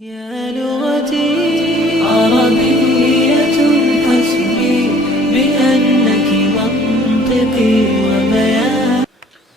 يا لغتي عربية حسبي بأنك منطقي وبيان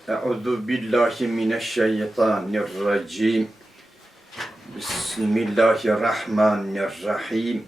أعوذ بالله من الشيطان الرجيم بسم الله الرحمن الرحيم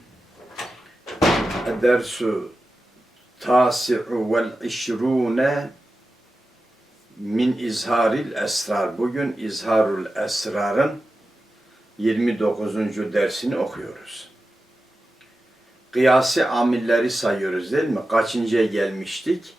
الدرس التاسع والعشرون min İzharil Esrar. Bugün İzharul Esrar'ın 29. dersini okuyoruz. Kıyasi amilleri sayıyoruz değil mi? Kaçıncıya gelmiştik?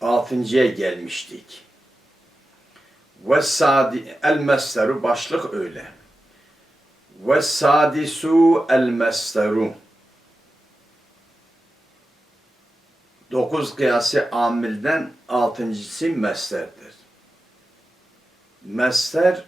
Altıncıya gelmiştik. Ve sadi el mesleru başlık öyle. Ve sadisu el mesleru. Dokuz kıyası amilden altıncısı meslerdir. Mesler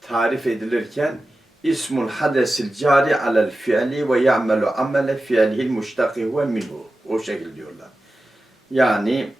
tarif edilirken ismul hadesil cari alel fiili ve ya'melu amele fiilihil muştaki ve minhu. O şekilde diyorlar. Yani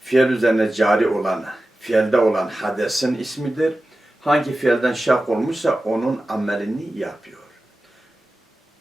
fiil üzerine cari olan, fiilde olan hadesin ismidir. Hangi fiilden şak olmuşsa onun amelini yapıyor.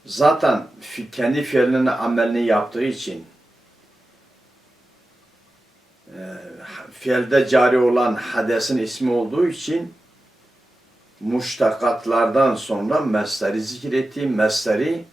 Zaten kendi fiilinin amelini yaptığı için e, fiilde cari olan hadesin ismi olduğu için muştakatlardan sonra mesleri zikretti, mesleri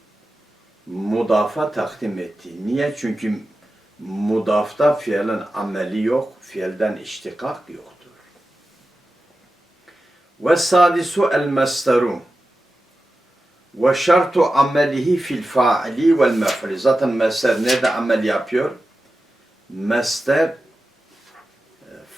mudafa takdim etti. Niye? Çünkü mudafta fiilin ameli yok, fiilden iştikak yoktur. Ve sadisu el mesleru ve şartu amelihi fil faili vel mef'uli. Zaten mesler nerede amel yapıyor? Mesler e,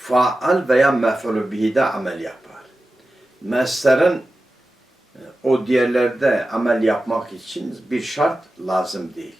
faal veya mef'ulü bihide amel yapar. Meslerin e, o diğerlerde amel yapmak için bir şart lazım değil.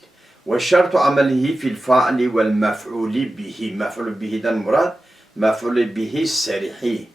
Ve şartu amelihi fil faali vel mef'uli bihi. Mef'ulü bihiden murad mef'ulü bihi serihi.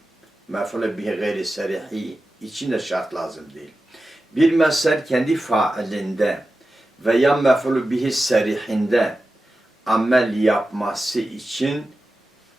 Mef'ulü bihi gayri serihi için de şart lazım değil. Bir mesler kendi faalinde veya mef'ulü bihi serihinde amel yapması için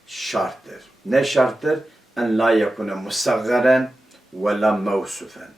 şarttır. Ne şarttır? En la yekune musaggaren ve la mevsufen.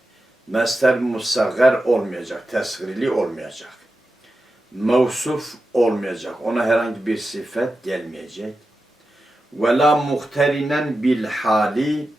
Mesler musaggar olmayacak, tesgirli olmayacak. Mevsuf olmayacak. Ona herhangi bir sıfat gelmeyecek. Ve la muhterinen bil hali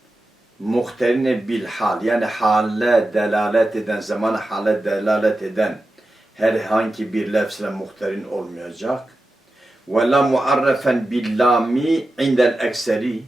muhterine bil hal yani halle delalet eden zamana hale delalet eden herhangi bir lefzle muhterin olmayacak. Ve la muarrefen bil lami indel ekseri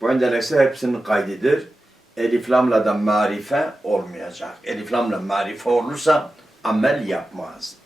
bu indel ekseri hepsinin kaydidir. Elif lamla da marife olmayacak. Elif lamla marife olursa amel yapmaz.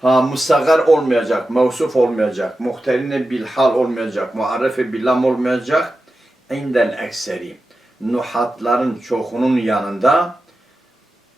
Ha mustagar olmayacak, mevsuf olmayacak, muhterine bil hal olmayacak, muarrefe bil lam olmayacak. İndel ekseri. Nuhatların çoğunun yanında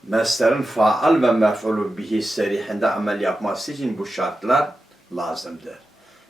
meslerin faal ve mef'ulü bihi serihinde amel yapması için bu şartlar lazımdır.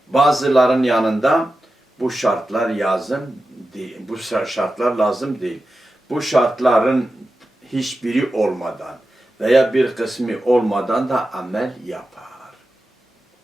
Bazıların yanında bu şartlar lazım değil. Bu şartlar lazım değil. Bu şartların hiçbiri olmadan veya bir kısmı olmadan da amel yapar.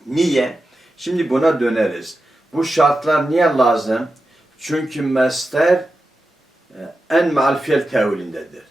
Niye? Şimdi buna döneriz. Bu şartlar niye lazım? Çünkü mesler e, en meal fiil tevilindedir.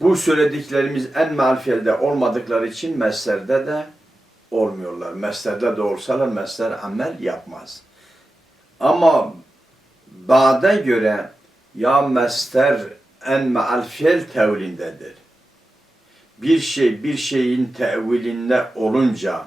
Bu söylediklerimiz en meal fiilde olmadıkları için meslerde de olmuyorlar. Meslerde de olsalar amel yapmaz. Ama Ba'da göre ya mesler en meal fiil tevilindedir. Bir şey bir şeyin tevilinde olunca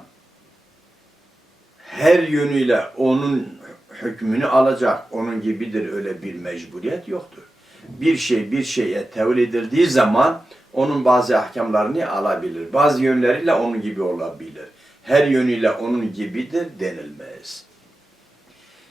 her yönüyle onun hükmünü alacak. Onun gibidir öyle bir mecburiyet yoktur. Bir şey bir şeye tevil edildiği zaman onun bazı ahkamlarını alabilir. Bazı yönleriyle onun gibi olabilir. Her yönüyle onun gibidir denilmez.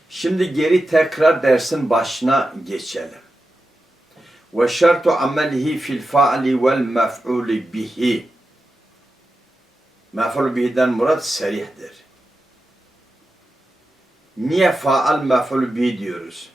Şimdi geri tekrar dersin başına geçelim. Ve şartu amelihi fil faali vel mef'uli bihi. Mef'ul bihi'den murat serihtir. Niye faal mef'ul bi diyoruz?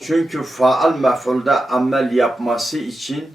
Çünkü faal mef'ulda amel yapması için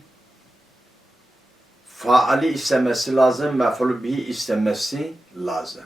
faali istemesi lazım, mef'ul bihi istemesi lazım.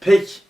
Peki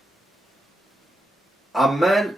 amel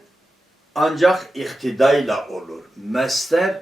ancak iktidayla olur. Mester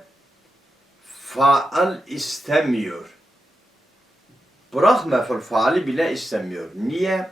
faal istemiyor. Bırak mef'ul faali bile istemiyor. Niye?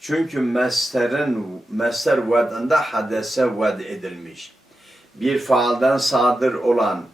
Çünkü mesterin mester vedinde hadese ved edilmiş. Bir faalden sadır olan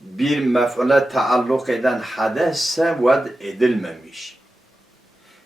bir mef'ule taalluk eden hadesse ved edilmemiş.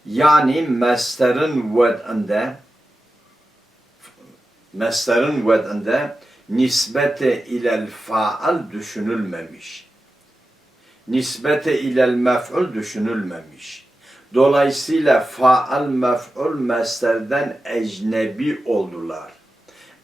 Yani mesterin vedinde meslerin vedinde nisbete ilel faal düşünülmemiş. Nisbete ilel mef'ul düşünülmemiş. Dolayısıyla faal mef'ul meslerden ecnebi oldular.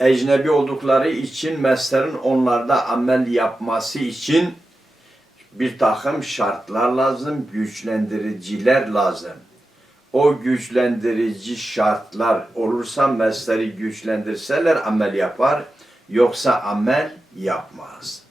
Ecnebi oldukları için meslerin onlarda amel yapması için bir takım şartlar lazım, güçlendiriciler lazım o güçlendirici şartlar olursa mesleri güçlendirseler amel yapar. Yoksa amel yapmaz.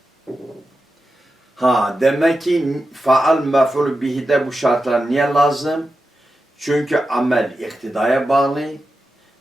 Ha demek ki faal mef'ul bihi de bu şartlar niye lazım? Çünkü amel iktidaya bağlı.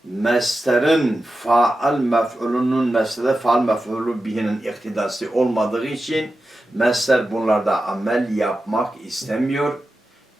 Meslerin faal mef'ulunun meslede faal mef'ulu bihinin iktidası olmadığı için mesler bunlarda amel yapmak istemiyor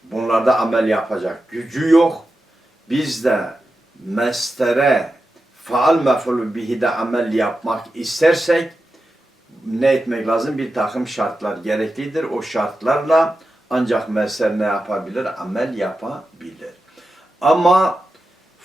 bunlarda amel yapacak gücü yok. Biz de mestere faal mef'ulü bihide amel yapmak istersek ne etmek lazım? Bir takım şartlar gereklidir. O şartlarla ancak mesler ne yapabilir? Amel yapabilir. Ama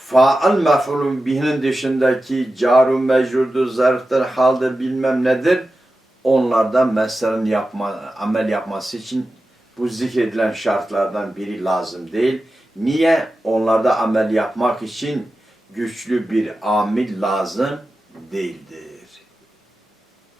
faal mef'ulü bihinin dışındaki caru mecrudu, zarftır, haldır bilmem nedir. Onlarda meslerin yapma, amel yapması için bu zikredilen şartlardan biri lazım değil. Niye? Onlarda amel yapmak için güçlü bir amil lazım değildir.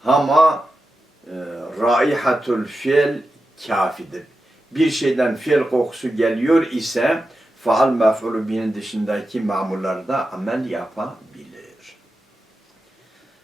Ama e, raihatul fiil kafidir. Bir şeyden fiil kokusu geliyor ise faal mef'ulü binin dışındaki mamullarda amel yapabilir.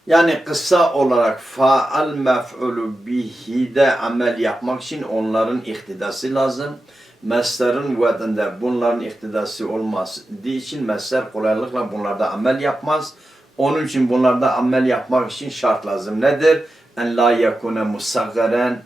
Yani kısa olarak faal mef'ulu bihide amel yapmak için onların iktidası lazım. Meslerin vedinde bunların iktidası olması için mesler kolaylıkla bunlarda amel yapmaz. Onun için bunlarda amel yapmak için şart lazım. Nedir? En la yekune musaggaren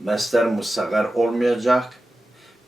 mesler musaggar olmayacak.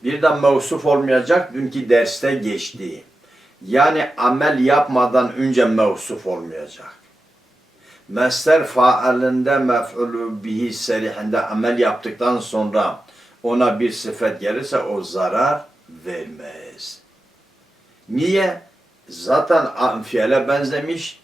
Bir de mevsuf olmayacak. Dünkü derste geçti. Yani amel yapmadan önce mevsuf olmayacak mesler faalinde mef'ulü bihi serihinde amel yaptıktan sonra ona bir sıfat gelirse o zarar vermez. Niye? Zaten fiile benzemiş,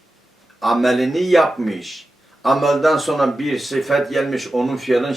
amelini yapmış. Amelden sonra bir sıfat gelmiş, onun fiilin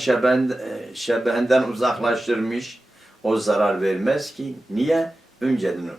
şebehinden uzaklaştırmış. O zarar vermez ki. Niye? Önceden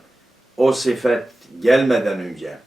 o sıfat gelmeden önce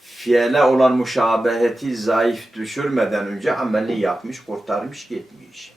fiile olan müşabeheti zayıf düşürmeden önce amelini yapmış, kurtarmış, gitmiş.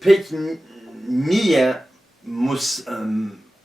Peki niye mus,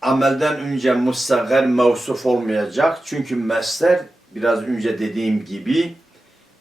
amelden önce mustagar mevsuf olmayacak? Çünkü mesler biraz önce dediğim gibi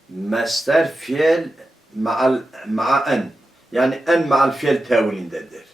mesler fiil ma'al ma'en yani en ma'al fiil tevilindedir.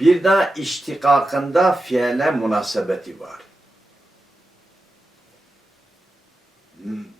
Bir de iştikakında fiile münasebeti var.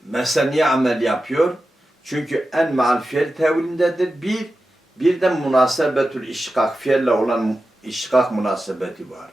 Mesela niye amel yapıyor? Çünkü en maal fiil tevilindedir. Bir, bir de münasebetül iştikak fiille olan iştikak münasebeti var.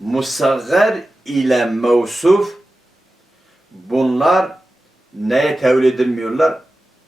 Musaggar ile mevsuf bunlar neye tevil edilmiyorlar?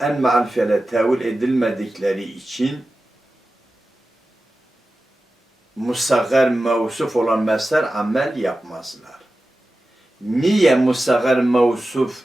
En maal fiile tevil edilmedikleri için musaggar mevsuf olan mesler amel yapmazlar. Niye musaggar mevsuf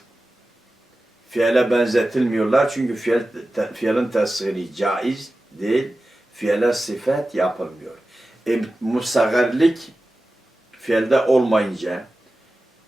fiile benzetilmiyorlar? Çünkü fiil, te, fiilin tesiri caiz değil, fiile sıfat yapılmıyor. E, musaggarlik fiilde olmayınca,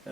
e,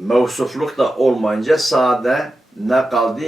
mevsufluk da olmayınca sade ne kaldı?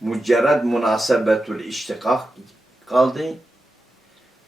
Mücerred münasebetül iştikak kaldı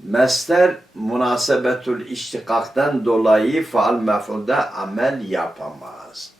Mesler münasebetül iştikaktan dolayı faal mef'ulda amel yapamaz.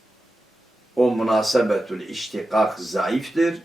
O münasebetül iştikak zayıftır.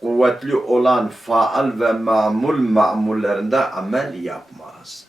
Kuvvetli olan faal ve mamul mamullerinde amel yapmaz.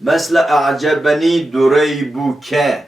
Mesela a'cebeni dureybuke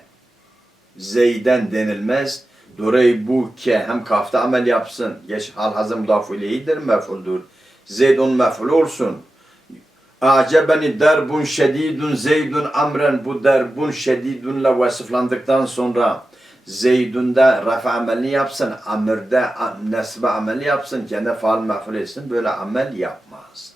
Zeyden denilmez. Dureybuke hem kafta amel yapsın. Geç hal hazır mudafu ileyhidir, mef'uldur. Zeyd onun mef'ulü olsun. A'cebeni derbun şedidun zeydun amren bu derbun şedidunla vasıflandıktan sonra Zeydun'da rafa amelini yapsın, amirde nesbe ameli yapsın, kendi faal mef'ul etsin, böyle amel yapmaz.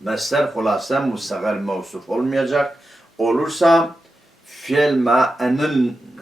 Mesler hulasa mustagal mevsuf olmayacak. Olursa fiil ma'anın e,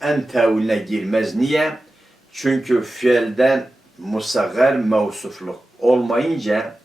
en teviline girmez. Niye? Çünkü fiilden mustagal mevsufluk olmayınca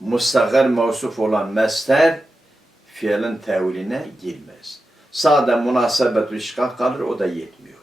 mustagar mevsuf olan mesler fiilin teviline girmez. Sade münasebet işkak kalır o da yetmiyor.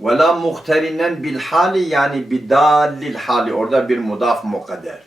Ve la muhterinen bil hali yani bidallil hali orada bir mudaf mukadder.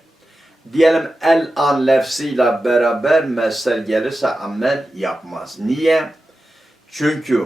Diyelim el an lefziyle beraber mesler gelirse amel yapmaz. Niye? Çünkü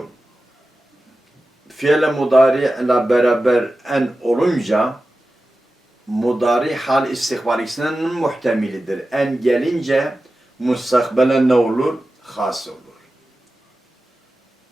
fiile mudari ile beraber en olunca mudari hal istikbal ikisinin muhtemilidir. En gelince mustakbele ne olur? Has olur.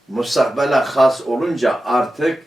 Mustakbele has olunca artık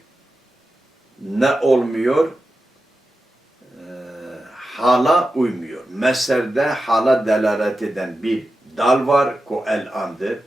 ne olmuyor? Ee, hala uymuyor. Meserde hala delalet eden bir dal var. Ko el andır.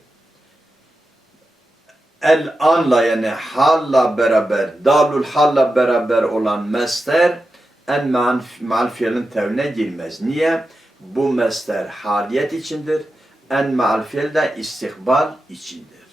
El anla yani halla beraber, dalul halla beraber olan mesler en mal, mal fiilin tevne girmez. Niye? Bu mesler haliyet içindir. En mal fiil de istikbal içindir.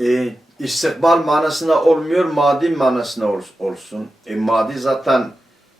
Ee, istikbal manasına olmuyor, madi manasına ol- olsun. E, madi zaten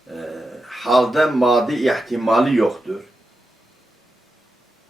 e, halde madi ihtimali yoktur.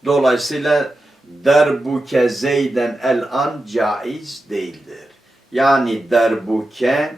Dolayısıyla derbuke zeyden el an caiz değildir. Yani derbuke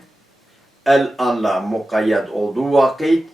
el anla mukayyet olduğu vakit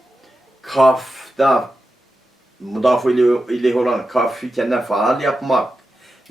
kafta mudafı ileyh olan kafi kendine faal yapmak,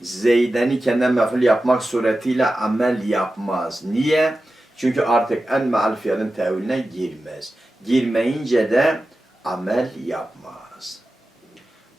zeydeni kendine meful yapmak suretiyle amel yapmaz. Niye? Çünkü artık en meal fiilin teviline girmez. Girmeyince de amel yapmaz.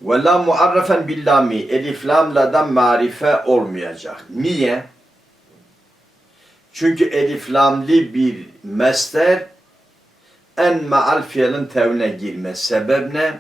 Ve la muarrafen billami elif lamla da marife olmayacak. Niye? Çünkü elif lamli bir mesler en maal fiilin tevne girmez. Sebep ne?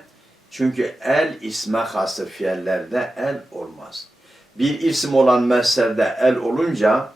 Çünkü el isme hası fiillerde el olmaz. Bir isim olan meslerde el olunca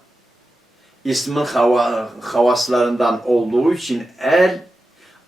ismin hava, havaslarından olduğu için el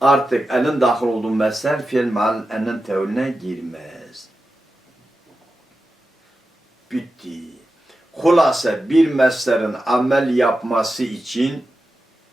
artık elin dahil olduğu mesler fiil maal enin tevne girmez. Bitti. Hulasa bir meslerin amel yapması için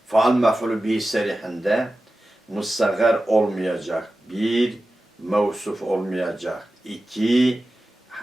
faal mef'ulü bihi serihinde mustagar olmayacak. Bir, mevsuf olmayacak. İki,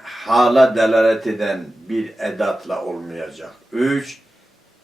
hala delalet eden bir edatla olmayacak. Üç,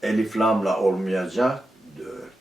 eliflamla olmayacak. Dört.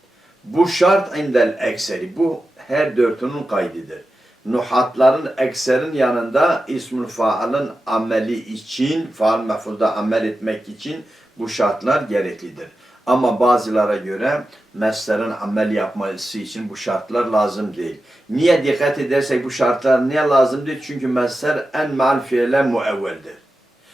Bu şart indel ekseri. Bu her dörtünün kaydıdır. Nuhatların ekserin yanında ismül faalın ameli için, faal mefulda amel etmek için bu şartlar gereklidir. Ama bazılara göre meslerin amel yapması için bu şartlar lazım değil. Niye dikkat edersek bu şartlar niye lazım değil? Çünkü mesler en mal fiile muevveldir.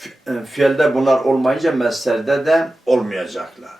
Fi- Fiilde bunlar olmayınca meslerde de olmayacaklar.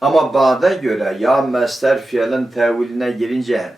Ama Ba'da göre ya mesler fiilin teviline girince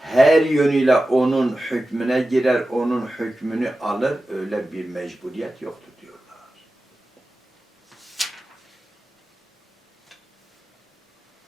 her yönüyle onun hükmüne girer, onun hükmünü alır. Öyle bir mecburiyet yoktur diyorlar.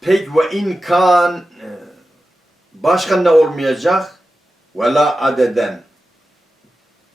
Peki ve in kan e, başka ne olmayacak? Ve la adeden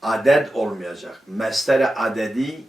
adet olmayacak. Mestere adedi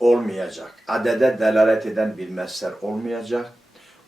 olmayacak. Adede delalet eden bir mesler olmayacak.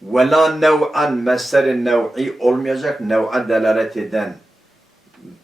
Ve la nev'an meslerin nev'i olmayacak. Nev'a delalet eden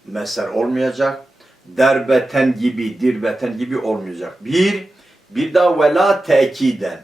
mesler olmayacak. Derbeten gibi, dirbeten gibi olmayacak. Bir, bir daha ve la tekiden.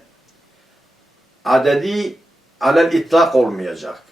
Adedi alel itlak olmayacak.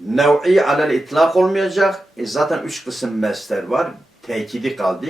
Nev'i alel itlak olmayacak. E zaten üç kısım mesler var. Tekidi kaldı.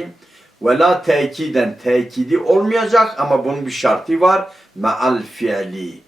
Ve la tekiden tekidi olmayacak ama bunun bir şartı var. Me'al fiili.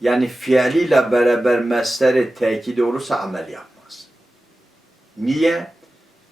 Yani fiiliyle beraber mesleri tekidi olursa amel yapmaz. Niye?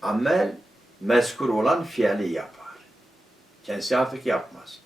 amel mezkur olan fiili yapar. Kendisi artık yapmaz.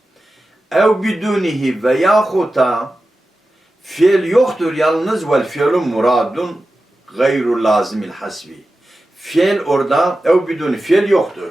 Ev bidunihi ve yahuta fiil yoktur yalnız vel fiilun muradun gayru lazimil hasbi. Fiil orada ev biduni fiil yoktur.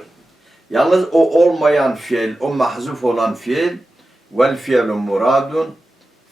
Yalnız o olmayan fiil, o mahzuf olan fiil vel fiilun muradun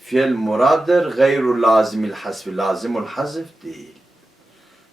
fiil muradır gayru lazimil hasbi. Lazimul hazf değil.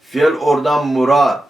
Fiil oradan murad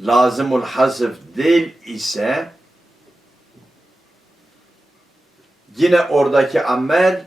lazımul hazf değil ise yine oradaki amel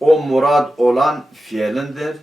o murad olan fiilindir.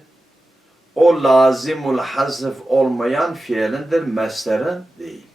O lazimul hazf olmayan fiilindir, meslerin değil.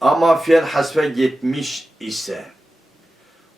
Ama fiil hasfe gitmiş ise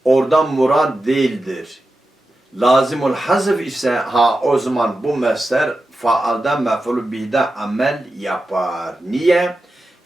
oradan murad değildir. Lazimul hazf ise ha o zaman bu mesler faalda mef'ul bihde amel yapar. Niye?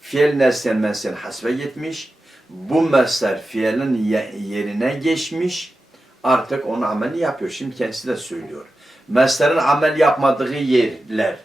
Fiil neslen mesel hasbe gitmiş. Bu mesler fiilin ye- yerine geçmiş. Artık onu ameli yapıyor. Şimdi kendisi de söylüyor. Meslerin amel yapmadığı yerler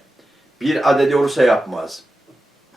bir adedi olursa yapmaz.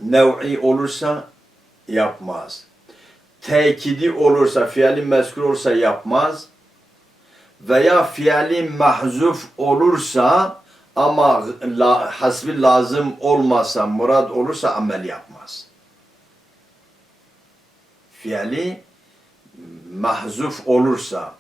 Nev'i olursa yapmaz. Tekidi olursa, fiili mezkur olursa yapmaz. Veya fiili mahzuf olursa ama la, hasbi lazım olmasa, murad olursa amel yapmaz. Fiili mahzuf olursa,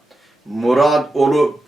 murad olup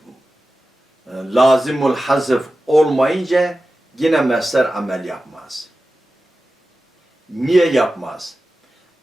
e, lazimul hazf olmayınca yine mesler amel yapmaz. Niye yapmaz?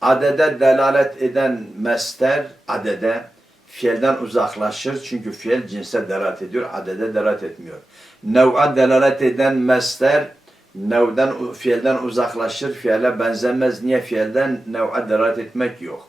Adede delalet eden mesler adede fiilden uzaklaşır çünkü fiil cinse delalet ediyor, adede delalet etmiyor. Nev'a delalet eden mesler nevden, fiilden uzaklaşır, fiile benzemez. Niye fiilden nev'a delalet etmek yok.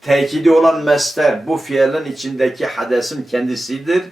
Tekidi olan mesler bu fiilin içindeki hadesin kendisidir.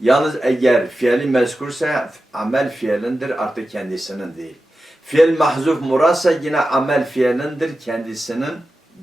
Yalnız eğer fiili mezkursa amel fiilindir artık kendisinin değil. Fiil mahzuf murasa yine amel fiilindir kendisinin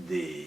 değil.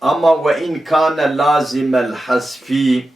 Ama ve in kana lazimel hasfi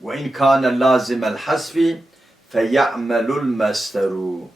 ve in kana lazimel hasfi feyamelul mesleru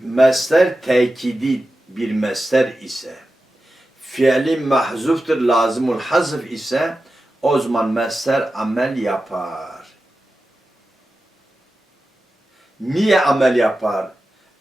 mesler tekidi bir mesler ise fiili mahzuftur lazımul hazf ise o zaman mesler amel yapar. Niye amel yapar?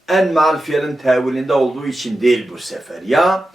En mal fiilin tevilinde olduğu için değil bu sefer. Ya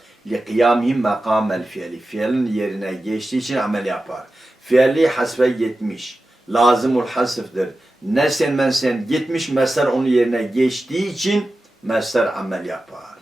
kıyamihi makamel fiili. Fiilin yerine geçtiği için amel yapar. Fiili hasbe yetmiş. Lazımul hasıftır. Ne sen men sen gitmiş mesler onun yerine geçtiği için mesler amel yapar.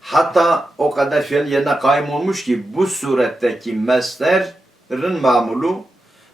Hatta o kadar fiil yerine kaim olmuş ki bu suretteki meslerin mamulu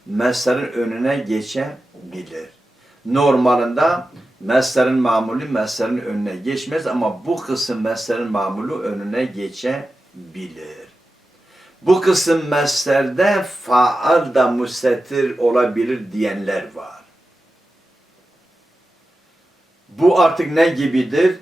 meslerin önüne geçebilir. Normalinde meslerin mamulü meslerin önüne geçmez ama bu kısım meslerin mamulu önüne geçebilir. Bu kısım meslerde faal da müstetir olabilir diyenler var. Bu artık ne gibidir?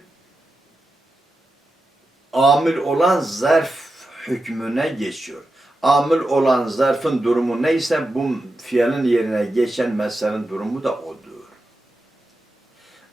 Amil olan zarf hükmüne geçiyor. Amil olan zarfın durumu neyse bu fiilin yerine geçen meselenin durumu da odur.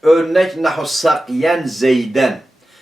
Örnek nahu sakiyen zeyden.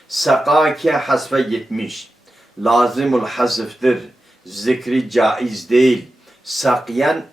Sakake hasfe gitmiş. Lazimul hasıftır. Zikri caiz değil. Sakiyen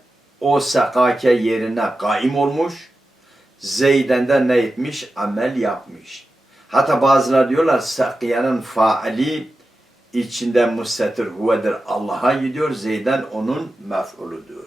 o sakake yerine kaim olmuş. Zeyden'de ne etmiş? Amel yapmış. Hatta bazıları diyorlar sakiyenin faali içinde müstetir huvedir. Allah'a gidiyor. Zeyden onun mef'uludur.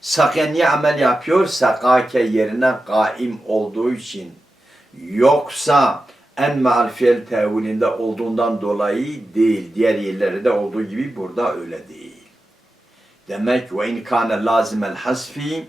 Sakiye niye amel yapıyor? Sakake yerine kaim olduğu için. Yoksa en fiil tevilinde olduğundan dolayı değil. Diğer yerlerde olduğu gibi burada öyle değil. Demek ve in kana lazimel hasfi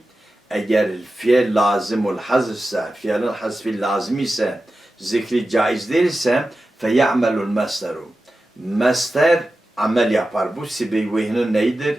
eğer fiil lazimul hazfse, fiilin hasfi lazım ise, zikri caiz değilse feyamelul mesleru. Mesler amel yapar. Bu Sibeyveh'in neydir?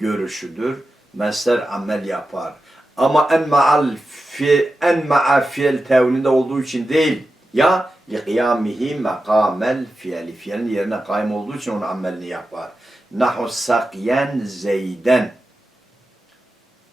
Görüşüdür. Mesler amel yapar. Ama en ma'al fi en ma'a fiil tevilinde olduğu için değil. Ya li kıyamihi makamel fiili. Fiilin yerine kaim olduğu için onun amelini yapar. Nahu sakyen zeyden.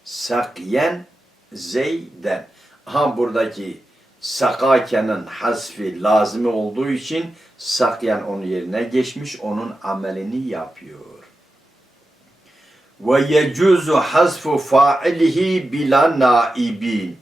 Sakyen zeyden. Ha buradaki Sakake'nin hasfi lazimi olduğu için sakyan onun yerine geçmiş, onun amelini yapıyor. Ve yecuzu hasfu failihi bila naibin.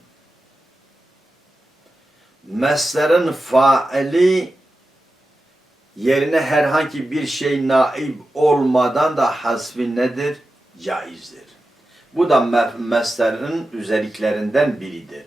Meslerin faili yerine herhangi bir şey naib olmadan da hasfi nedir? Caizdir. Bu da me- meslerin özelliklerinden biridir.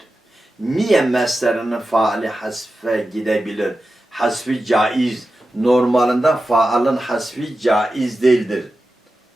Niye meslerinin faali hasfe gidebilir? Hasfi caiz. Normalinde faalın hasfi caiz değildir.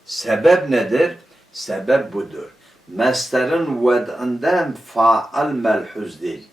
Sebep nedir? Sebep budur. Meslerin ved'inden faal melhuz değil.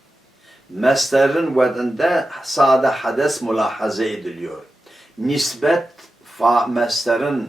Meslerin ved'inde sade hades mülahaza ediliyor. Nisbet fa meslerin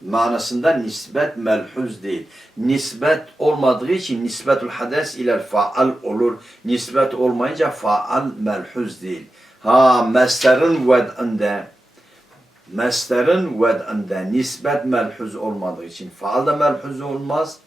manasında nisbet melhuz değil. Nisbet olmadığı için nisbetül hades ile faal olur. Nisbet olmayınca faal melhuz değil. Ha meslerin ved'inde meslerin ved'inde nisbet melhuz olmadığı için faal da melhuz olmaz.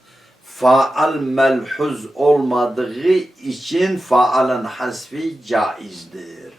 Faal melhuz olmadığı için faalın hasfi caizdir.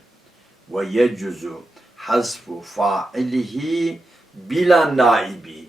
Ve yecuzu hasfu failihi bila naibi.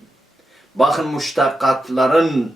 Bakın müştakatların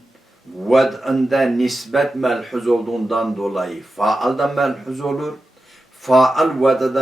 ved'inde nisbet melhuz olduğundan dolayı faal da melhuz olur. Faal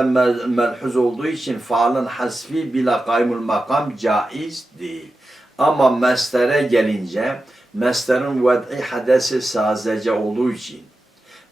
mel- melhuz olduğu için faalın hasfi bila kaymul makam caiz değil. Ama mestere gelince meslerin ved'i hadesi sazece olduğu için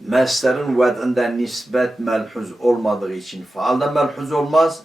meslerin ved'inde nisbet melhuz olmadığı için faal da melhuz olmaz.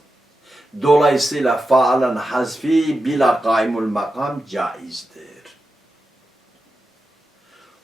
Dolayısıyla faalın hasfi bila kaimul makam caizdir.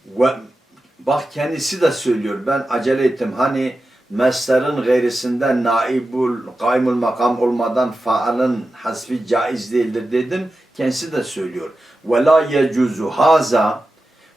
Ve bak kendisi de söylüyor. Ben acele ettim. Hani meslerin gayrisinden naibul kaimul makam olmadan faalın hasfi caiz değildir dedim. Kendisi de söylüyor. Ve la yecuzu haza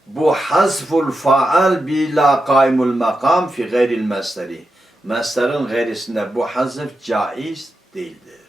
bu hasful faal bila kaimul makam fi gayril mesleri. Meslerin gayrisinde bu hazf caiz değildir.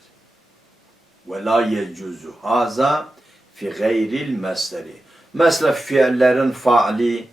Ve la yecuzu haza fi gayril mesleri. Mesela fiillerin faali,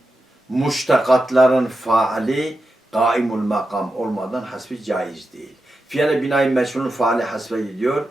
muştakatların faali kaimul makam olmadan hasbi caiz değil. Fiile binayı meçhulun faali hasbe gidiyor.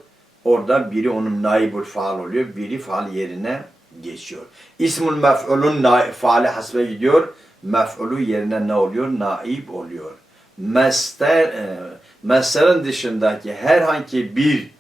Orada biri onun naibul faal oluyor, biri faal yerine geçiyor. İsmul mef'ulun faali hasbe gidiyor. Mef'ulu yerine ne oluyor? Naib oluyor. Mester, e, meslerin dışındaki herhangi bir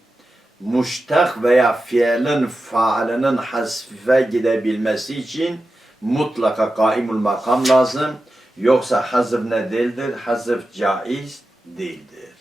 muştak veya fiilin faalinin hasfe gidebilmesi için mutlaka kaimul makam lazım. Yoksa hazır ne değildir? Hazır caiz değildir.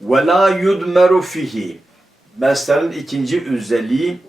Ve la yudmeru fihi. Meslerin ikinci özelliği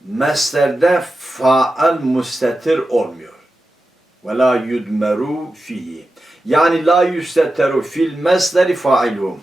meslerde faal müstetir olmuyor. Ve la yudmeru fihi. Yani la yüsteteru fil mesleri failum.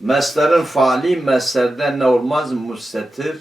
Meslerin faali meslerde ne olmaz? Müstetir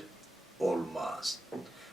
olmaz.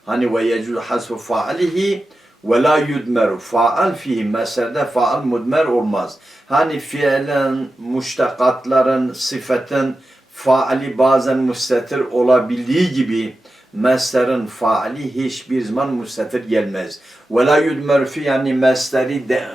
Hani ve yecul hasfu faalihi ve la yudmeru faal fihi meslerde faal mudmer olmaz. Hani fiilen, muştakatların, sıfatın faali bazen müstetir olabildiği gibi meslerin faali hiçbir zaman müstetir gelmez. Ve la yudmeru fi yani mesleri de,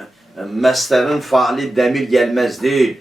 meslerin faali demir gelmez değil.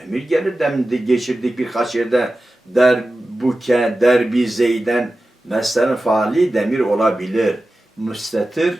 Demir gelir demde geçirdik birkaç yerde derbuke, derbi zeyden meslerin faali demir olabilir. Müstetir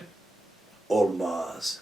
olmaz.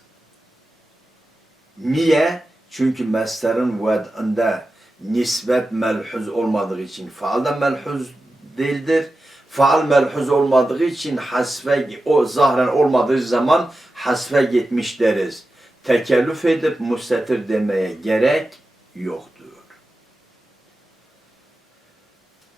Niye? Çünkü meslerin ved'inde nisbet melhuz olmadığı için faal da melhuz değildir. Faal melhuz olmadığı için hasfe o zahren olmadığı zaman hasfe gitmiş deriz. Tekellüf edip müstetir demeye gerek yoktur.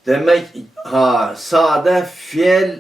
Demek ha sade fiil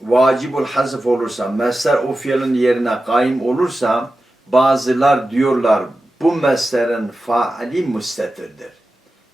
vacibul hazf olursa, mesler o fiilin yerine kaim olursa bazılar diyorlar bu meslerin faali müstetirdir.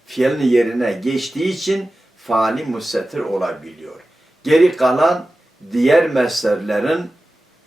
Fiilin yerine geçtiği için faali müstetir olabiliyor. Geri kalan diğer meslerlerin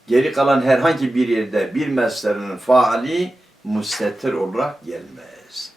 geri kalan herhangi bir yerde bir meslerin faali müstetir olarak gelmez.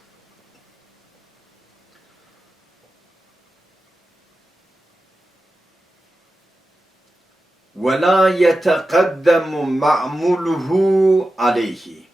ve la yeteqaddemu ma'muluhu aleyhi.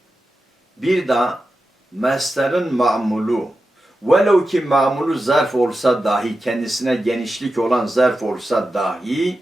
Bir da meslerin ma'mulu velev ki ma'mulu zarf olsa dahi kendisine genişlik olan zarf olsa dahi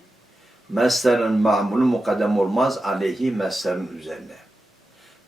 meslerin ma'mulu mukaddem olmaz aleyhi meslerin üzerine.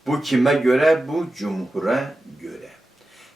Bu kime göre? Bu cumhura göre.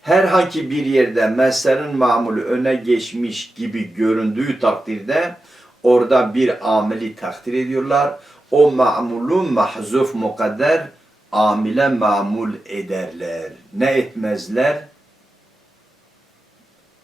Herhangi bir yerde meslerin mamulu öne geçmiş gibi göründüğü takdirde orada bir ameli takdir ediyorlar. O ma'mulu mahzuf mukadder amile mamul ederler. Ne etmezler?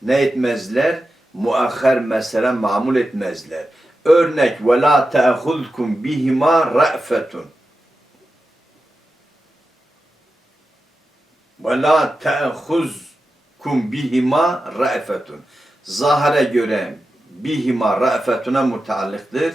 Ne etmezler? Muahher mesela mamul etmezler. Örnek ve la te'huzkum bihima ra'fetun. Ve la te'huzkum bihima ra'fetun. Zahara göre bihima ra'fetuna mutallıktır.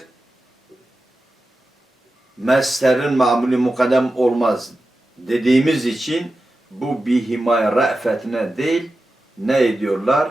Meslerin mamulü mukaddem olmaz dediğimiz için bu bihima ra'fetine değil ne ediyorlar?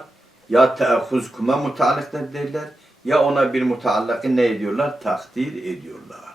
Ya te'huzkuma mutallıktır derler ya ona bir mutaallakı ne ediyorlar? Takdir ediyorlar.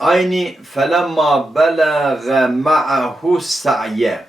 Aynı felemma belâge ma'ahu sa'ye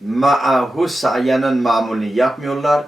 ma'ahu sa'yenin mamulünü yapmıyorlar.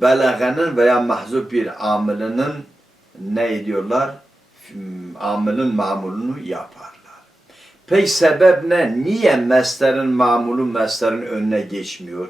Belâgenin veya mahzup bir amilinin ne ediyorlar? Amilin mamulunu yaparlar. Peki sebep ne? Niye meslerin mamulu meslerin önüne geçmiyor?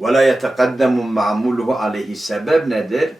La yetekaddamu ma'muluhu aleyhi sebep nedir?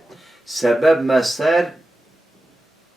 Sebep mesler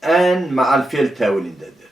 en ma'al fiil tevilindedir.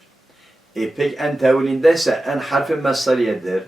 E peki en tevilindeyse en harfi mesariyedir.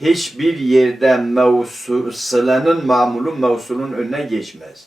Hiçbir yerde mevsu, sılanın mamulu mevsulun önüne geçmez.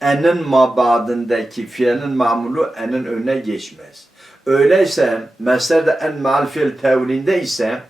Enin mabadındaki fiilin mamulu enin önüne geçmez. Öyleyse mesler de en ma'al fiil tevilinde ise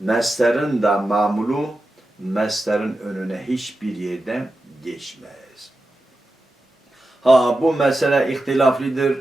meslerin de mamulu meslerin önüne hiçbir yerde geçmez. Ha bu mesele ihtilaflidir.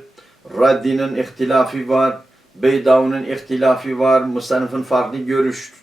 Raddi'nin ihtilafi var. Beydav'ın ihtilafi var. Musannif'in farklı görüş,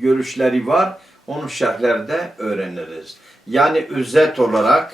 görüşleri var. Onu şerhlerde öğreniriz. Yani özet olarak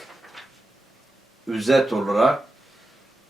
özet olarak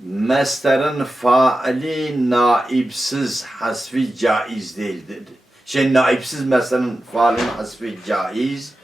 meslerin faali naibsiz hasfi caiz değildir şey naipsiz meslerin faalinin hasbi caiz.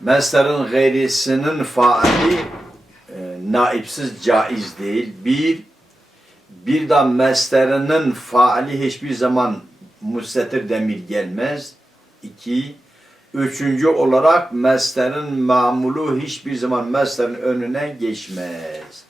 Meslerin gayrisinin faali e, naipsiz caiz değil. Bir, bir de meslerinin faali hiçbir zaman müstetir demir gelmez. İki, üçüncü olarak meslerin mamulu hiçbir zaman meslerin önüne geçmez.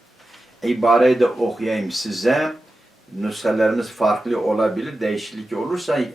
İbareyi de okuyayım size nüsheleriniz farklı olabilir. Değişiklik olursa e,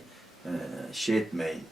şey etmeyin.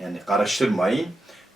Yani karıştırmayın.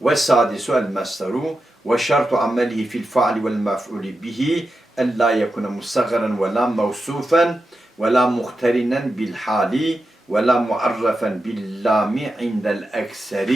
Ve sadisu el mesdaru ve şartu amelihi fil fa'li vel mef'uli bihi ألا يكون مصغرا ولا موصوفا ولا مقترنا بالحال ولا معرفا باللام عند الأكثر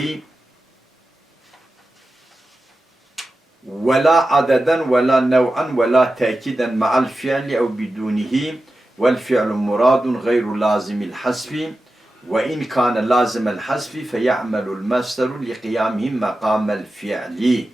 ولا عددا ولا نوعا ولا تأكيدا مع الفعل أو بدونه والفعل مراد غير لازم الحسب وإن كان لازم الحسب فيعمل المصدر لقيامه مقام الفعل.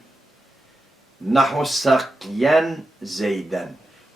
Nahu sakyen zeyden.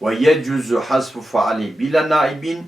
Ve yecuzu hasfu faali bila naibin.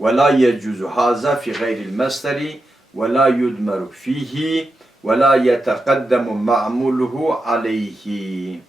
Ve la yecuzu haza fi gayril masteri. Ve la yudmeru fihi. Ve la yetekaddamu ma'muluhu aleyhi.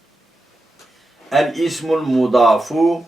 El ismul mudafu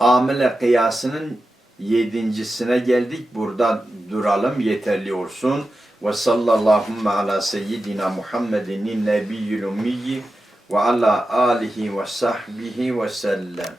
amile kıyasının yedincisine geldik. Burada duralım yeterli olsun. Ve sallallahu ala seyyidina Muhammedin nebiyyül ummiyyi وعلى آله وصحبه وسلم.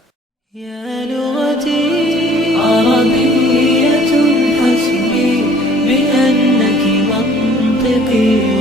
يا لغتي عربية حسبي بأنك منطقي.